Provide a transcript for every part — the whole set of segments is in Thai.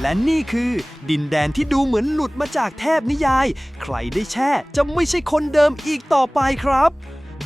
และนี่คือ ดินแดนที่ดูเหมือนหลุดมาจากเทพนิยาย ใครได้แช่จะไม่ใช่คนเดิมอีกต่อไปครับ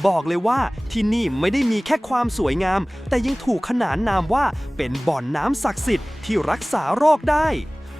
บอกเลยว่าที่นี่ไม่ได้มีแค่ความสวยงาม แต่ยังถูกขนานนามว่าเป็นบ่อนน้ำศักดิ์สิทธิ์ที่รักษาโรคได้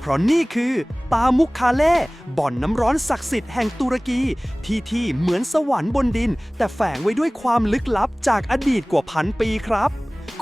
เพราะนี่คือ ตามุกคาเล่ บ่อนน้ำร้อนศักดิ์สิทธิ์แห่งตุรกี ที่ที่เหมือนสวรรค์บนดิน แต่แฝงไว้ด้วยความลึกลับจากอดีตกว่าพันปีครับ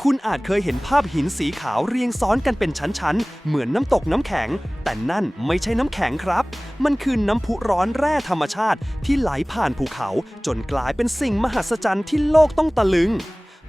คุณอาจเคยเห็นภาพหินสีขาวเรียงซ้อนกันเป็นชั้น ๆ เหมือนน้ำตกน้ำแข็ง แต่นั่นไม่ใช่น้ำแข็งครับ มันคือน้ำพุร้อนแร่ธรรมชาติที่ไหลผ่านภูเขา จนกลายเป็นสิ่งมหัศจรรย์ที่โลกต้องตะลึง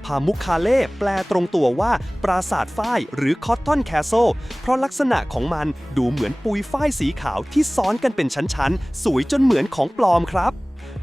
พามุคคาเล่แปลตรงตัวว่า ปราสาทฝ้ายหรือคอตตอนแคส l เพราะลักษณะของมันดูเหมือนปุยฝ้ายสีขาวที่ซ้อนกันเป็นชั้น ๆ สวยจนเหมือนของปลอมครับ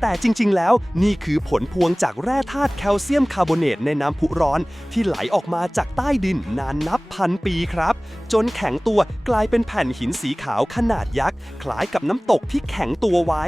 แต่จริง ๆ แล้วนี่คือผลพวงจากแร่ธาตุแคลเซียมคาร์บอเนตในน้ำพุร้อน ที่ไหลออกมาจากใต้ดินนานนับพันปีครับ จนแข็งตัวกลายเป็นแผ่นหินสีขาวขนาดยักษ์ คล้ายกับน้ำตกที่แข็งตัวไว้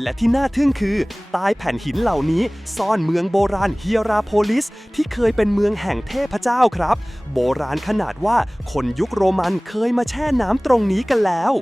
และที่น่าทึ่งคือใต้แผ่นหินเหล่านี้ซ่อนเมืองโบราณเฮียราโพลิส ที่เคยเป็นเมืองแห่งเทพเจ้าครับ โบราณขนาดว่าคนยุคโรมันเคยมาแช่น้ำตรงนี้กันแล้ว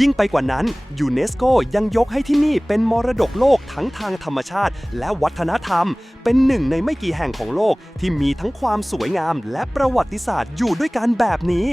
ยิ่งไปกว่านั้นยูเนสโกยังยกให้ที่นี่เป็นมรดกโลกทั้งทางธรรมชาติ และวัฒนธรรม เป็นหนึ่งในไม่กี่แห่งของโลกที่มีทั้งความสวยงาม และประวัติศาสตร์อยู่ด้วยกันแบบนี้